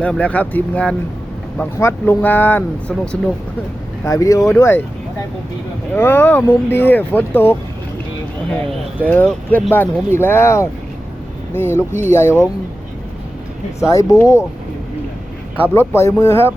เริ่มแล้วครับทีมงานบังคัดโรงงานสนุกสนุกถ่ายวิดีโอด้วยเขาได้มุมดีด้วยเออมุมดีฝนตกดีมุโอ้มโหแดงเจอเพื่อนบ้านผมอีกแล้ว นี่ลูกพี่ใหญ่ผมสายบู ขับรถปล่อยมือครับ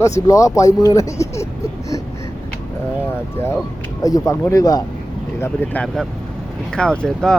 รถสิบล้อปล่อยมือเลยเออเจ๋วไปอยู่ฝั่งนู้นดีกว่านี่ครับบรรยากาศครับกินข้าวเสร็จก็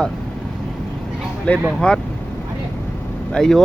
เล่นบองฮอตไปอยู่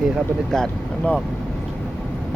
นี่ครับบรรยากาศข้างนอก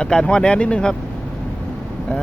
อากาศห้อนแน่นิดนึงครับอ่า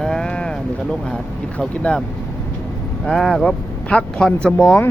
นี่ก็ลงอาหารกินข้าวกินน้ำอ่าก็พักผ่อนสมอง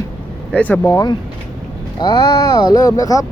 ใช้สมองอ่าเริ่มแล้วครับ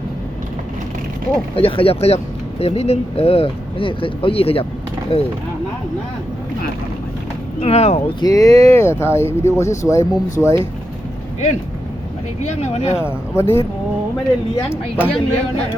โอ้ขยับขยับขยับขยับนิดนึงเออไม่ใช่เก้าอี้ขยับ เอออ่านั่งนั่งมาทำไมอ้าวโอเคถ่ายวิดีโอที่สวยมุมสวยเอ็นไม่ได้เลี้ยงเลยวันเอเนี้ยอวันนี้โอ้ไม่ได้เลี้ยงไม่เลี้ยงเลยวันเนี้ย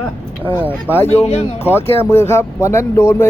เออป๋ายงขอแก้มือครับ วันนั้นโดนไป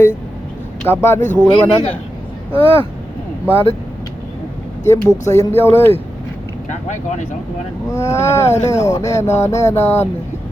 กลับบ้านไม่ถูกเลยวันนั้น เออ มาได้เกมบุกใส่อย่างเดียวเลยดักไว้ก่อนไอ้สองตัวนั้นว้ายแน่แน่นอนแน่นอน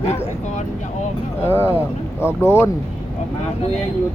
ดักไว้ก่อนอย่าออกนะเออ ออกโดน ออกมาตัวเองอยู่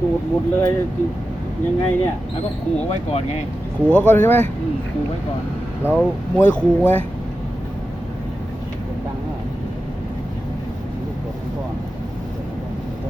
ตูดหมดเลยยังไงเนี่ย แล้วก็ขู่เอาไว้ก่อนไง ขู่เขาก่อนใช่ไหมอืมขู่ไว้ก่อน เรามวยขู่ไง กดดังอะลูกกดมันก่อน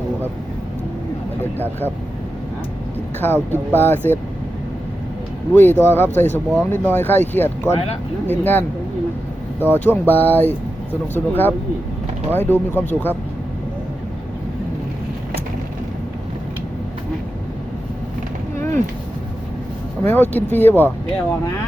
ดูครับบรรยากาศครับฮะกินข้าวกินปลาเสร็จ ลุยต่อครับใส่สมองนิดหน่อยคลายเครียดก่อนไปละเห็นงาน ต่อช่วงบ่ายสนุกสนุกครับ ขอให้ดูมีความสุขครับอืมทำไมเขากินฟรีบ่เดี๋ยวออกนะ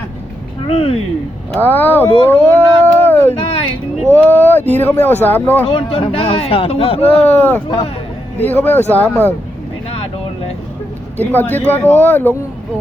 เฮ้ยอ้าวโดโดนนนะโดนจนได้โอ้ยดีที่เขาไม่เอาสามเนาะโดนจนได้ตูดเออ ดีเขาไม่เอาสามอะไม่น่าโดนเลย กินก่อนกินก่อนโอ้ยหลงโอ้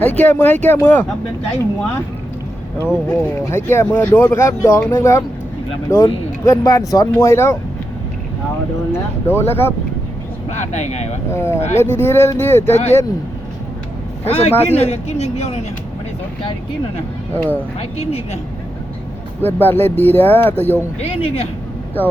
ให้แก้มือให้แก้มือทำเป็นใจหัว โอ้โหให้แก้มือโดนไปครับดอกหนึ่งครับ โดนเพื่อนบ้านสอนมวยแล้วเอาโดนแล้วโดนแล้วครับพลาดได้ไงวะเออเล่นดีๆเล่นดีๆใจเย็นใช้ไอ้สมากินธิเลยกินอย่างเดียวเลยเนี่ยไม่ได้สนใจกินเลยนะเออไปกินอีกเนี่ยเพื่อนบ้านเล่นดีนะตะยงกินอีกเนี่ยเจ้า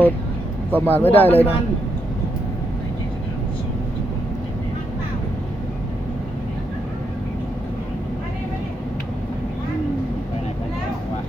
ประมาณไม่ได้เลยนะ ไปไหนไปไหนวะ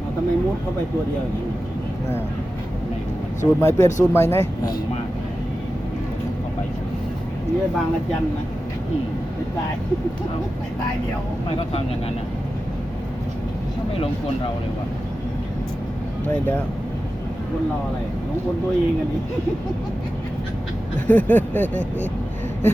เอาทำ ไมมุดเข้าไปตัวเดียวอย่างนี้อ่าไม่รู้มันสูตรใหม่เปลี่ยนสูตรใหม่ไงงงมากเข้าไปนี่บางละจันนะอืมไม่ตายไม่ตายเดียวทำไมเขาทำอย่างนั้นนะถ้าไม่หลงคนเราเลยวะไม่แล้วคนรออะไรหลงคนตัวเองอันนี้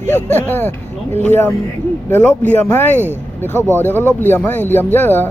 เหลี่ยมเยอะหลงคนเหลี่ยมตัวเอง เดี๋ยวลบเหลี่ยมให้ เดี๋ยวเขาบอกเดี๋ยวเขาลบเหลี่ยมให้เหลี่ยมเยอะเหรอ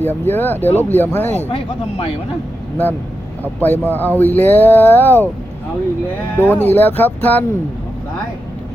เหลี่ยมเยอะ เดี๋ยวลบเหลี่ยมให้เอาให้เขาทำไมวะนะ นั่น เอาไปมาเอาอีกแล้ว เอาอีกแล้วโดนอีกแล้วครับท่าน ออกซ้าย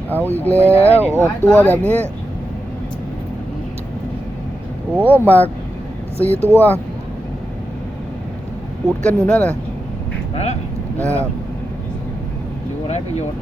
เอาอีกแล้วออกตัวแบบนี้ โอ้หมากสี่ตัว อุดกันอยู่นั่นแหละไปละอ่าอยู่ไรประโยชน์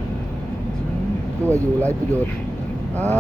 คือว่าอยู่ไรประโยชน์ อ้า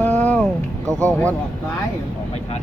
ว เข้าเข้าหัวออกซ้ายออกไม่ทัน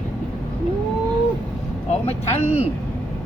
อู้ออกไม่ทัน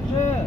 เออ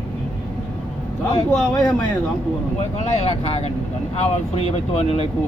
สองตัวไว้ทำไมอะสองตัวมวยเขาไล่ราคากันอยู่ตอนนี้เอาฟรีไปตัวหนึงเลยครู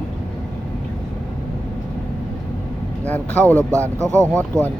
งานเข้าระบานเข้าเข้าฮอตก่อน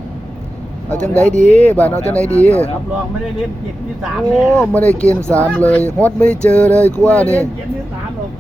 เอาจังไดดีบานเอาจังไดดี รับรองไม่ได้เล่นเจ็ดที่สามโอ้ไม่ได้เกณฑ์สามเลยฮอตไม่ได้เจอเลยกูว่านี่เล่นเจ็ดที่สามหรอก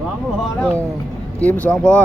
สองก็พอเอแล้วอเกมสองพอ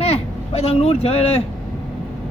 แน่ไปทางนู้นเฉยเลย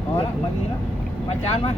พอแล้วมาดีแล้วมาจานมา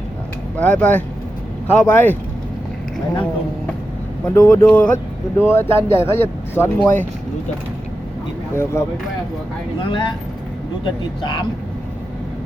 ไปไป เข้าไปไปนั่งตรงมันดูดูเขาดูอาจารย์ใหญ่เขาจะสอนมวยดูจะติดเดี๋ยวครับไปแม่ตัวใครนั่นแหละดูจะติดสาม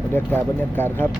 บรรยากาศบรรยากาศครับ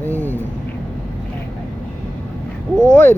นี่โอ้ย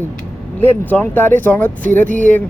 เล่นสองตาได้สองนาสี่นาทีเอง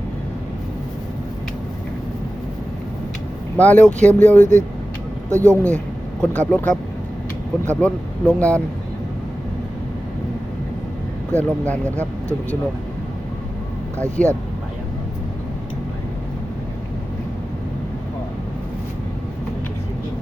มาเร็วเค็มเร็วเลยตะยงนี่ คนขับรถครับ คนขับรถโรงงาน เพื่อนร่วมงานกันครับสนุกสนุกคลายเครียดไปอะ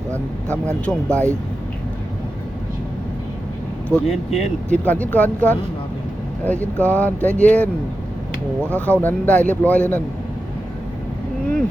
วันทำงานช่วงบ่ายฝึกเย็นเย็นกินก่อนกินก่อนกินก่อนเออกินก่อนใจเย็นโอ้โหเขาเข้านั้นได้เรียบร้อยเลยนั่นอืม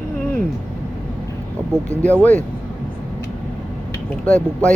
อืมเอาบุกอย่างเดียวเว้ย บุกได้บุกไป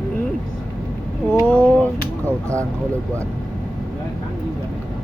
อืมโอ้เข้าทางเขาเลยกว่าเหลือครั้งนี้เหลือไม่ได้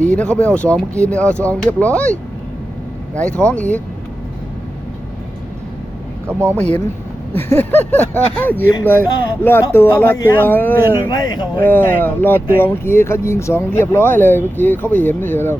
ดีนะเขาไม่เอาสองเมื่อกี้เนี่ยเอาสองเรียบร้อย ไงายท้องอีกเขามองไม่เห็น ยิ้มเลยรอดตัวรอดตัวเอเดิอนไม่เขาเออรอดตัวเมื่อกี้เขายิงสองเรียบร้อยเลยเมื่อกี้เขาไม่เห็นเฉยๆแล้ว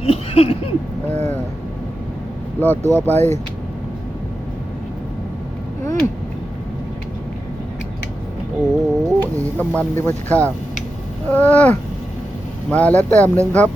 เออรอดตัวไปอืมโอ้โหนี่น้ำมันที่พัชข้ามเออมาแล้วแต้มหนึ่งครับ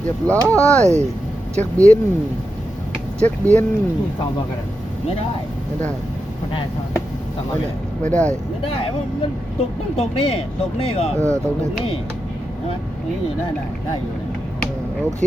เรียบร้อยเช็คบิน เช็คบิน สองตัวกันไม่ได้ ไม่ได้ไม่ได้สองสองไม่ได้ไม่ได้ไม่ได้มันมันตกต้องตกนี่ตกนี่ก่อนเออตกนี่ นี่นะตรงนี้อยู่ได้ได้ได้อยู่นะเออโอเค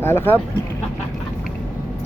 เอาละครับ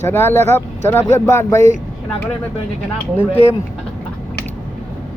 ชนะแล้วครับ ชนะเพื่อนบ้านไปชนะก็เล่นไม่เป็นยังชนะผมหนึ่งลยเกม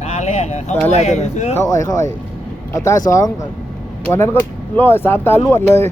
ตาแรกอะเขาตาแรกไปเลยซื้อเข้าอ่อยเข้าอ่อยเอาตาสองวันนั้นก็ล่อสามตาลวดเลย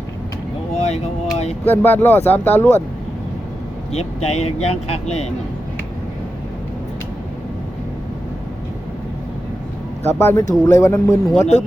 เขาโอยเขาโอย เพื่อนบ้านล่อสามตาลวดเจ็บใจย่างคักเลยนะกลับบ้านไม่ถูกเลยวันนั้นมึนหัวตึ๊บ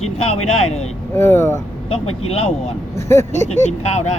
กินข้าวไม่ได้เลย เออ ต้องไปกินเหล้าก่อนถึงจะกินข้าวได้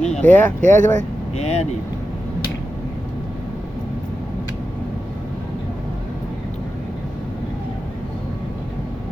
นี่แพ้แพ้ใช่ไหมแพ้ดิ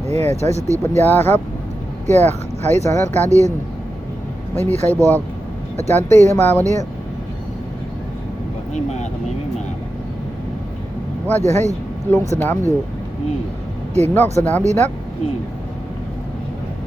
นี่ใช้สติปัญญาครับ แก้ไขสถานการณ์เอง ไม่มีใครบอก อาจารย์เต้ไม่มาวันนี้ บอกไม่มาทำไมไม่มาบอกว่าจะให้ลงสนามอยู่ อืมเก่งนอกสนามดีนัก อืม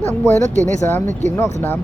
นักมวยนักเก่งในสนามนี่เก่งนอกสนาม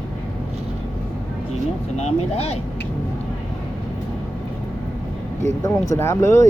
จริงเนาะสนามไม่ได้ เก่งต้องลงสนามเลย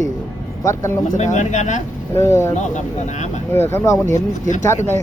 ฟัดกันลงมันสไม่นามเหมือนกันนะเออนอกกับสนามอะเออข้างนอกมันเห็นเห็นชัดไง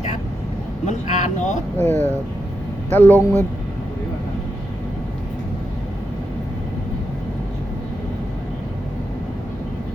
มันอ่านเนาะเออถ้าลงมัน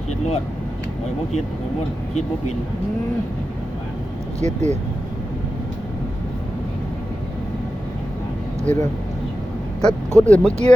คิดรวดโอ้ยบ่ คิดโอ้ยบ่คิดบ่ปินอืมคิดดิเห็นไหมถ้าคนอื่นเมื่อกี้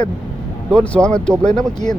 โดนสองมันจบเลยนะเมื่อกี้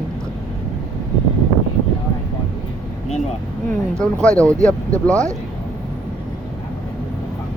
แม่นบ่อืมถ้ามันค่อยเดี๋ยวเรียบเรียบร้อย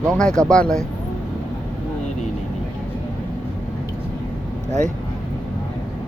ร้องไห้กลับบ้านเลยเออนี่นี่นี่ไหน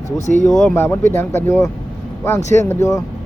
สูสีอยู่หมามันเป็นหยังกันอยู่ว่างเชื่องกันอยู่เดี๋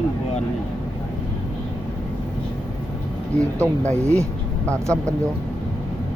ยวสิยิงก่อนนี่ยิงตรงไหนปากซ้ำกันอยู่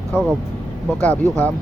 เข้ากับบอกล้าผิวขาม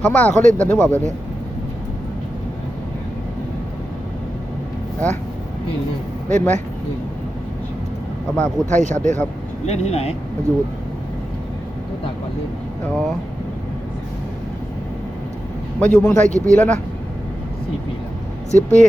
พม่าเขาเล่นกันหรือเปล่าแบบนี้ฮะนี่นี่เล่นไหมนี่พม่าพูดไทยชัดด้วยครับ เล่นที่ไหนมาอยู่ก็ต่างก่อนเล่นอ๋อ มาอยู่เมืองไทยกี่ปีแล้วนะสี่ปีแล้วสิบปี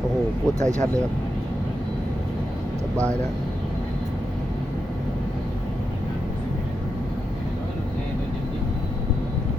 โอ้โห พูดไทยชัดเลยครับ สบายแล้ว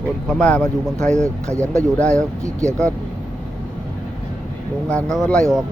คนพม่ามาอยู่เมืองไทยก็ขยันก็อยู่ได้ครับขี้เกียจก็ โรงงานเขาก็ไล่ออก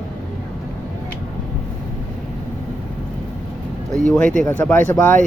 ไปอยู่ให้เด็กกันสบายสบาย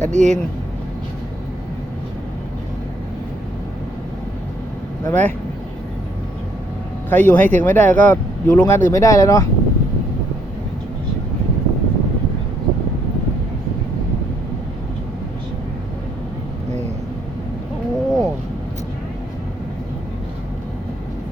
กันเอง ได้ไหมใครอยู่ให้ถึงไม่ได้ก็อยู่โรงงานอื่นไม่ได้แล้วเนาะนี่โอ้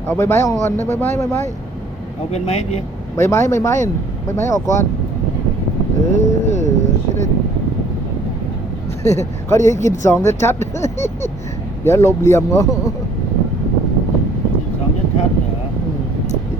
เอาใบไม้ออกก่อนใบไม้ใบไม้เอาเป็นไหมดิใบไม้ใบไม้ใบไม้ออกก่อนเออจะได้เขาจะกินสองชัดๆเดี๋ยวหลบเหลี่ยมเขา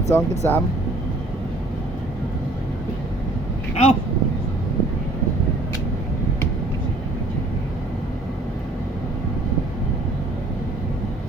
สองจุดสามเอา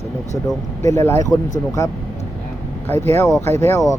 สนุกสนุกเล่นหลาย ๆ คนสนุกครับ ใครแพ้ออก ใครแพ้ออก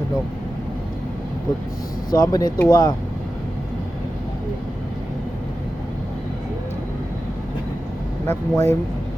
สนุกฝึกซ้อมไปในตัวนักมวย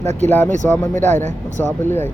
นักกีฬาไม่ซ้อมมันไม่ได้นะ ต้องซ้อมไปเรื่อย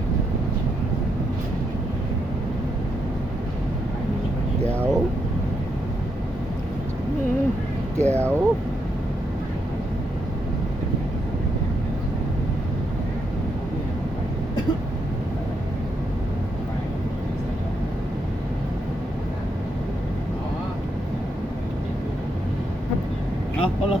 เอาเอาเลย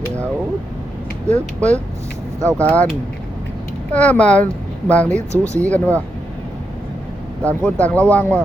เดี๋ยวปึ๊กปึ๊กเท่ากันเออมาบางนี้สูสีกันว่ะต่างคนต่างระวังว่ะ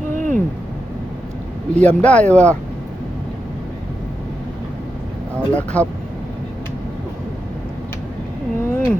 อืม เหลี่ยมได้วะเอาละครับอืม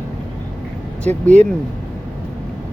เช็คบิน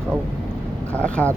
เขาขาขาด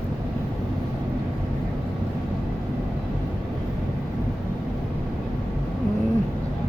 อืม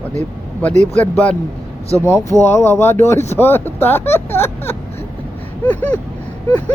วันนี้วันนี้เพื่อนบ้านสมองฟอว่าว่าโดนสอนตา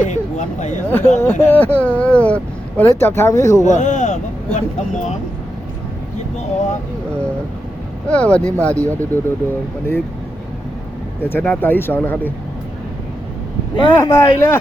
เอกกวนไปเยอะเลยนะวันนี้จับทางไม่ถูกอะ เออมากวนสมองคิดว่าออกเออเออวันนี้มาดีวะดูดูดูดูวันนี้เดี๋ยวชนะตาที่สองแล้วครับดิมามาอีกแล้ว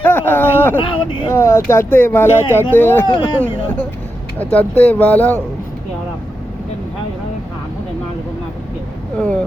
มาวันนี้เอออาจารย์เต้มาแล้วอาจารย์เต้แย่อีกแล้วนี่เนอะอาจารย์เต้มาแล้วเกี่ยวหรอกเล่นเท้าอยู่แล้วถามตั้งแต่มาหรือผมมาผมเกี่ยวเออ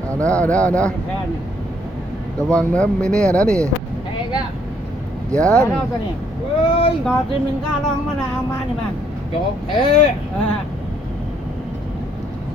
เอานะเอานะเอานะแพ้เนี่ยระวังนะไม่แน่นะนี่แพ้อีกแล้วยัง แพ้แล้วกันเนี่ยเฮ้ยต่อทีหนึ่งกล้าลองมาแล้วเอามานี่มาจบเอ้อ่า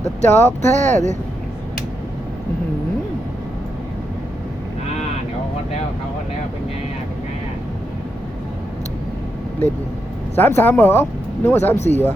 กระจอกแท้ดิอื้อหืออ่าเดี๋ยวคนแล้วเขาคนแล้วเป็นไงอะเป็นไงอะเล่นสามสามเหรอเอ้านึกว่าสามสี่วะ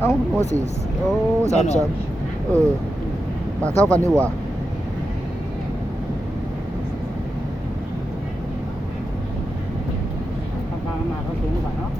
เอ้านึกว่าสี่โอ้สามสามเออมาเท่ากันนี่หว่า ทำพามาเขาสูงกว่าเนาะ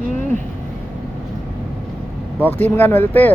อืม บอกทีมงานหน่อยเต้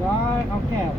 ได้เอาแก้ว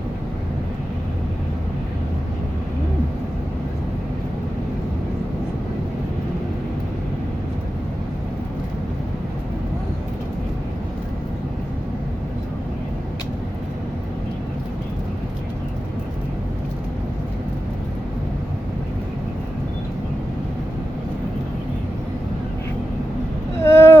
เออ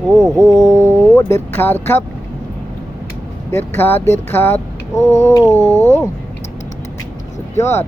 โอ้โห เด็ด ขาดครับ เด็ดขาดเด็ดขาด โอ้สุดยอด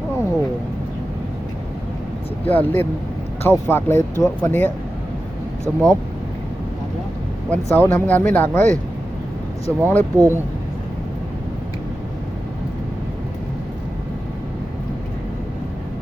โอ้โห สุดยอดเล่นเข้าฝักเลยทัววันนี้ สมองววันเสาร์ทำงานไม่หนักเลย สมองเลยปรุง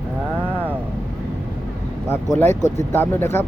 อ้าวฝากกดไลค์กดติดตามด้วยนะครับ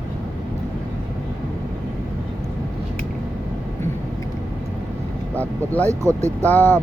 ฝากกดไลค์กดติดตาม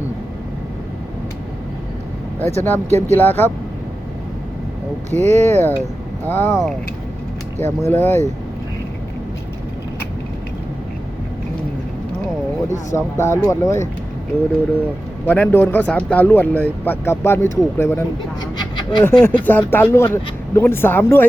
ในชนะเกมกีฬาครับ โอเคอ้าวแก้มือเลยวันนี้สองตาลวดเลยดูดูดูวันนั้นโดนเขาสามตาลวดเลยกลับบ้านไม่ถูกเลยวันนั้นสามเออสามตาลวด โดนสามด้วย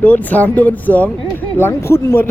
โดนสามโดนสองหลังพุ่นหมด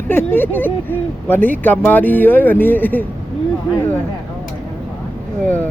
วันนี้กลับมาดีเว้ยวันนี้ เออแน่เขาบอกอย่างนั้นขอเออ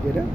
เดี๋ยวนะ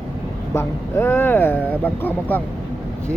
บัง เออ บังกล้องบังกล้องโอเค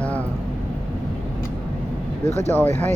อ่าหรือเขาจะเอาให้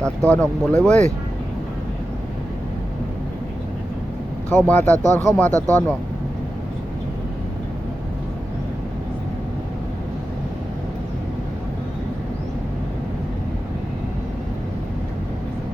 ตัดตอนออกหมดเลยเว้ย เข้ามาตัดตอนเข้ามาตัดตอนบอก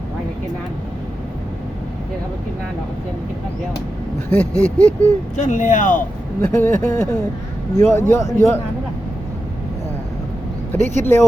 ไว้ให้กินนานเดี๋ยวเขาไปกินนานหรอกเดี๋ยวกินแป๊บเดียวเช่นแล้วเยอะเยอะเยอะนานไหมล่ะอ่าคดีคิดเร็ว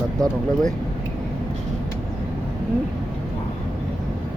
ตัดตอนออกเลยเว้ย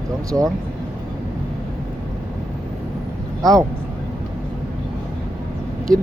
สองสองเอ้ากิน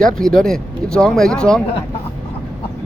ยัดผิดแล้วนี่กินสองไหมกินสอง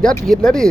ยัดผิดแล้วดิ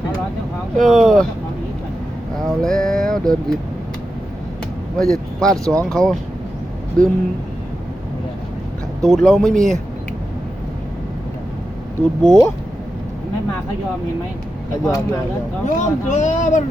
เขาร้อนเจ้าของเออเจ้าของนี้ก่อนเอาแล้วเดินผิดว่าจะพลาดสองเขาดื่มตูดเราไม่มี ตูดโบไม่มาเขายอมเห็นไหมเขายอมเจ้าขงยอมเขายอมเจอมัน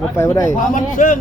ก็ไปไม่ได้ความมันซึ่ง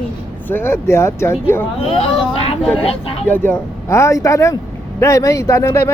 เสือเดี๋ยวจะเดี๋ยวเออสามเลยนะสามเดี๋ยวเดี๋ยวอ่าอีกตาหนึ่งได้ไหมอีกตาหนึ่งได้ไหม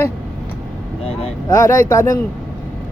ได้ได้อ่าได้อีกตาหนึ่ง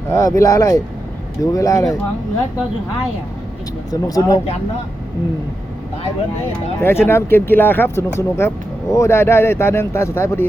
อ่าเวลาอะไรดูเวลาอะไรเจ้ของเหลือตัวสุดท้ายอะสนุกสนุกจันทร์เนาะอืมตายเบิดเลยแพ้ชนะเกมกีฬาครับสนุกสนุกครับ โอ้ได้ได้ได้ตาหนึ่งตาสุดท้ายพอดี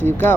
สี่เก้า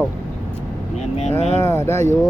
แมนแมนอ่แมนาได้อยู่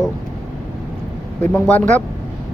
เป็นบางวันครับ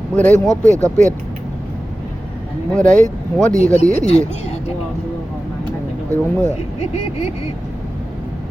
มือใดหัวเป็ดกับเป็ดมือใดหัวดีก็ดีดีดูดูออกมาน่าจะดูเป็นบางมือ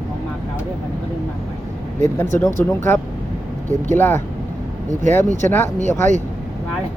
ออกมาเก่าด้วยกันก็เดินมาใหม่เล่นกันสนุกสนุกครับ เกมกีฬามีแพ้มีชนะมีอภัยมาเลย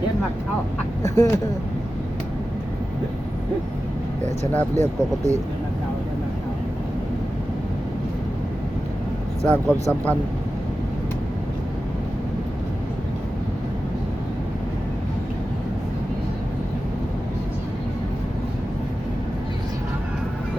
เดินมาเข้าแต่ชนะเป็นเรื่องปกติเดินมาเข้าเดินมาเข้าสร้างความสัมพันธ์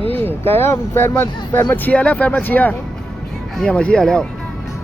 นี่ไก่อะแฟนมาแฟนมาเชียร์แล้วแฟนมาเชียร์เนี่ยมาเชียร์แล้ว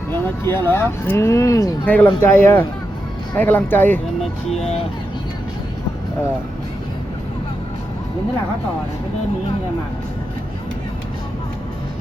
เดินมาเชียร์เหรออืมให้กำลังใจอะให้กำลังใจเดินมาเชียร์เออเดี๋ยวนี่แหละเขาต่อนะเขาเดินหนีไม่ได้มา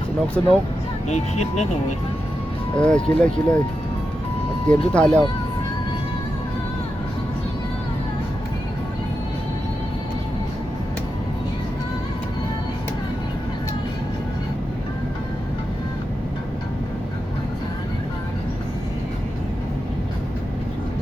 สนุกสนุกเลยคิดนะโถยเออคิดเลยคิดเลยเกมสุดท้ายแล้ว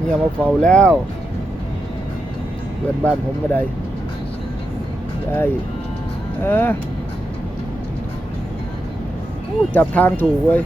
เงียมาเฝ้าแล้วเพื่อนบ้านผมก็ได้ได้เออจับทางถูกเว้ย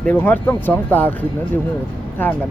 เดบฮอตต้องสองตาขึ้นนั้นสิหูท่างกัน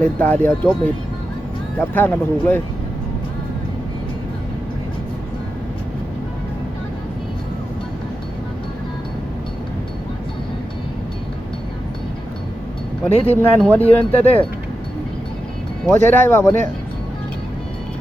เล่นตาเดียวจบนี่จับท่างกันมาถูกเลย วันนี้ทีมงานหัวดีมันเต้เต้หัวใช้ได้ป่ะวันนี้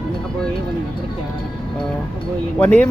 วันนี้เขาเบยวันนี้เขาไม่ได้เจอนะเออเขาเบยวันนี้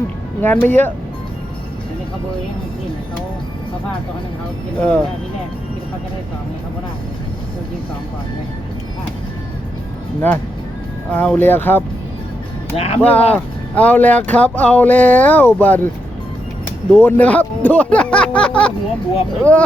งานไม่เยอะวันนี้เขาเบยให้กินเขาเขาพลาดตอนนึงเขากินเออที่แรกคิดเขาจะได้สองไงเขาก็ได้ต้องกินสองก่อนไงพลาดนะเอาแล้วครับสามเลยว่าว่ะเอาแล้วครับ เอาแล้วบัด โดนนะครับ โดนโอ้หัวบวมเออ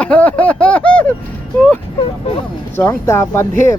สองตาปันเทพ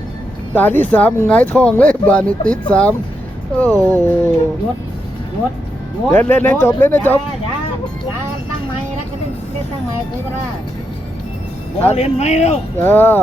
ตาที่สามหงายทองเลยบานนี่ติดสามโอ้งดงดงดเล่นเล่นเล่นจบเล่นเล่นจบอย่าอย่าตั้งใหม่แล้วก็เล่นเล่นตั้งใหม่ซื้อก็ได้บอลเล่นไหมแล้วเออ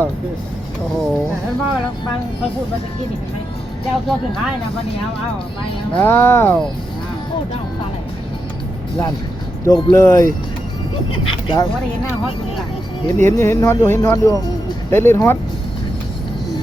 โอ้โหแต่ท่านว่าเราฟังเคยพูดมาตะกี้นี่เห็นไหมเจ้าตัวสุดท้ายนะวันนี้เอาเอาไปเอาอ้าวโอ้เจ้าตาเลยนั่น จบเลยครับว่าได้เห็นหน้าฮอตอยู่นี่แหละเห็นเห็นเห็นฮอตอยู่เห็นฮอตอยู่ได้เล่นฮอต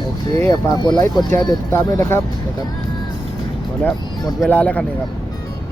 โอเคฝากกดไลค์กดแชร์ติดตามด้วยนะครับนะครับหมดแล้วหมดเวลาแล้วครับนี่ครับ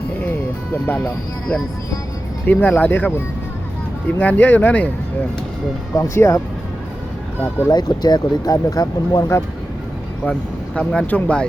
นี่เพื่อนบ้านเราเพื่อนทีมงานหลายเด้อครับผมทีมงานเยอะอยู่นะนี่เออกองเชียร์ครับฝากกดไลค์กดแชร์กดติดตามด้วยครับมวนๆครับก่อนทำงานช่วงบ่าย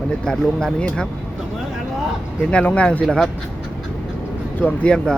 บรรยากาศโรงงานอย่างนี้ครับเสมอกันเหรอเห็นงานโรงงานสิแหละครับ ช่วงเที่ยงก็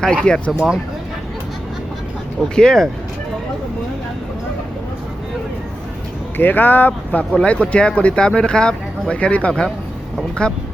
ค่ายเครียดสมอง โอเค โอเคครับ ฝากกดไลค์ กดแชร์ กดติดตามด้วยนะครับ ไว้แค่นี้ก่อนครับ ขอบคุณครับ